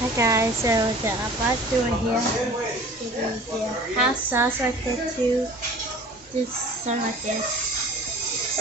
Hi guys, so the about doing here is the hot sauce right there too. Just something like this.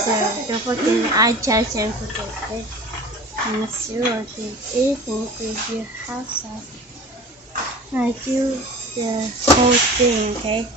So don't forget I charge and forget it. And zero do anything with your hot sauce. I do the whole thing, okay?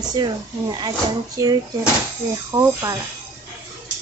Zero, and I don't do the, the whole bottle.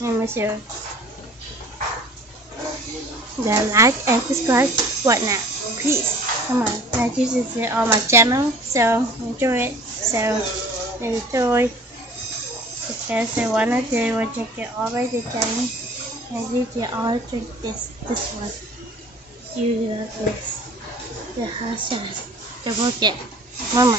Number zero. The like and subscribe what now? Please, come on. Now this is on my channel, so enjoy it. So enjoy because I wanna do want to get already done. And you can all drink this this one. You love this. The hot sauce. Don't forget. Mama.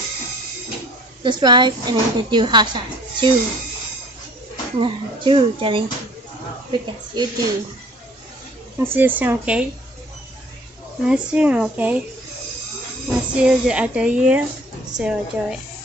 Subscribe and then they do hot sauce too. No, too, Jenny. Because you do. Let's you okay? Let's see you, okay? Let's see you after a year. So enjoy it.